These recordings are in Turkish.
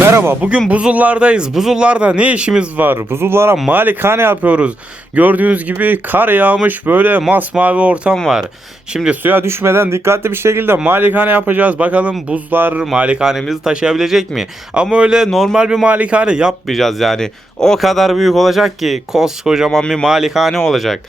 Merhaba, bugün buzullardayız. Buzullarda ne işimiz var? Buzullara malikane yapıyoruz. Gördüğünüz gibi kar yağmış böyle masmavi ortam var. Şimdi suya düşmeden dikkatli bir şekilde malikane yapacağız. Bakalım buzlar malikanemizi taşıyabilecek mi? Ama öyle normal bir malikane yapmayacağız yani. O kadar büyük olacak ki koskocaman bir malikane olacak.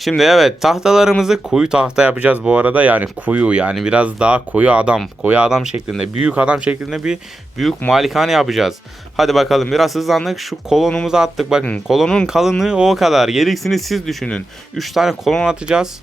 Şimdi evet tahtalarımızı koyu tahta yapacağız bu arada yani koyu yani biraz daha koyu adam koyu adam şeklinde büyük adam şeklinde bir büyük malikane yapacağız. Hadi bakalım biraz hızlandık şu kolonumuzu attık bakın kolonun kalınlığı o kadar gerisini siz düşünün. 3 tane kolon atacağız.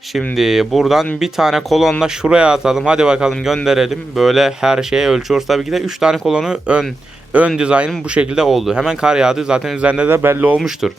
Şimdi buradan bir tane kolonla şuraya atalım. Hadi bakalım gönderelim. Böyle her şeye ölçüyoruz. Tabii ki de 3 tane kolonu ön ön dizaynım bu şekilde oldu. Hemen kar yağdı. Zaten üzerinde de belli olmuştur.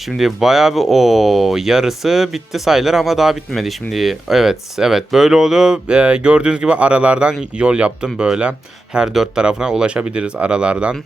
Şimdi bayağı bir o yarısı bitti sayılır ama daha bitmedi. Şimdi evet evet böyle oluyor. Ee, gördüğünüz gibi aralardan yol yaptım böyle. Her dört tarafına ulaşabiliriz aralardan.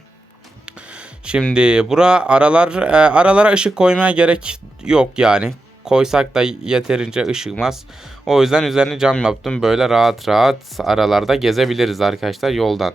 Şimdi bura aralar e, aralara ışık koymaya gerek yok yani. Koysak da yeterince ışıkmaz. O yüzden üzerine cam yaptım. Böyle rahat rahat aralarda gezebiliriz arkadaşlar yoldan.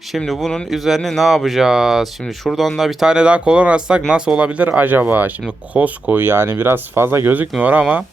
Şimdi bunun üzerine ne yapacağız? Şimdi şuradan da bir tane daha kolon atsak nasıl olabilir acaba? Şimdi koskoyu yani biraz fazla gözükmüyor ama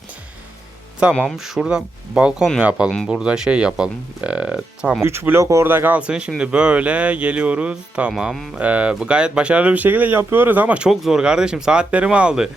Tamam şurada balkon mu yapalım? Burada şey yapalım. Ee, tamam. 3 blok orada kalsın. Şimdi böyle geliyoruz. Tamam. Ee, gayet başarılı bir şekilde yapıyoruz ama çok zor kardeşim. Saatlerimi aldı.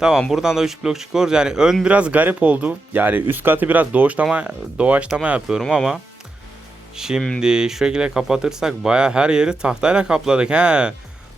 Tamam buradan da 3 blok çıkıyoruz. Yani ön biraz garip oldu. Yani üst katı biraz doğuşlama doğaçlama yapıyorum ama Şimdi şu şekilde kapatırsak baya her yeri tahtayla kapladık he.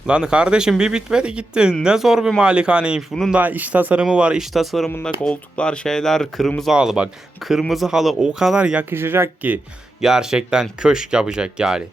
Lan kardeşim bir bitmedi gitti. Ne zor bir malikaneymiş. Bunun da iç tasarımı var. İç tasarımında koltuklar şeyler kırmızı halı bak. Kırmızı halı o kadar yakışacak ki. Gerçekten köşk yapacak yani.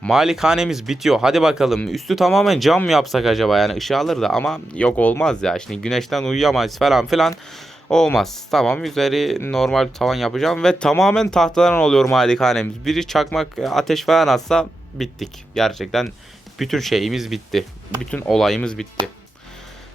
Malikanemiz bitiyor. Hadi bakalım. Üstü tamamen cam yapsak acaba? Yani ışığı alır da ama yok olmaz ya. Şimdi güneşten uyuyamayız falan filan. Olmaz. Tamam üzeri normal tavan yapacağım ve tamamen tahtadan oluyor malikanemiz. Biri çakmak ateş falan atsa bittik. Gerçekten bütün şeyimiz bitti. Bütün olayımız bitti.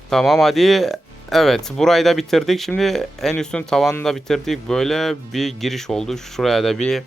Tamam hadi. Evet burayı da bitirdik. Şimdi en üstün tavanını da bitirdik. Böyle bir giriş oldu. Şuraya da bir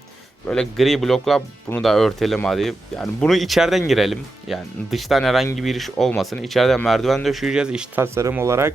böyle gri blokla bunu da örtelim hadi. Yani bunu içeriden girelim. Yani dıştan herhangi bir iş olmasın. İçeriden merdiven döşeyeceğiz iç tasarım olarak.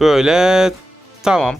Böyle tamam.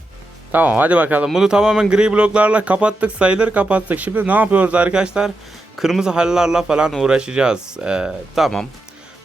Tamam hadi bakalım. Bunu tamamen gri bloklarla kapattık sayılır kapattık. Şimdi ne yapıyoruz arkadaşlar? Kırmızı halılarla falan uğraşacağız. Ee, tamam.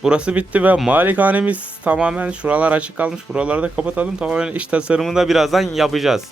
Burası bitti ve malikanemiz tamamen şuralar açık kalmış. Buraları da kapatalım. Tamamen iç tasarımını da birazdan yapacağız.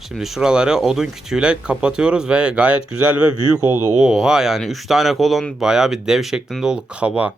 Şimdi şuraları odun kütüğüyle kapatıyoruz ve gayet güzel ve büyük oldu. Oha yani 3 tane kolon baya bir dev şeklinde oldu. Kaba.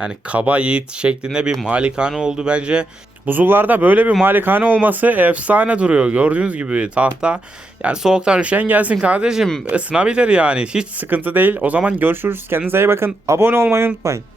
Yani kaba yiğit şeklinde bir malikane oldu bence. Buzullarda böyle bir malikane olması efsane duruyor. Gördüğünüz gibi tahta. Yani soğuktan üşen gelsin kardeşim. Isınabilir yani. Hiç sıkıntı değil. O zaman görüşürüz. Kendinize iyi bakın. Abone olmayı unutmayın.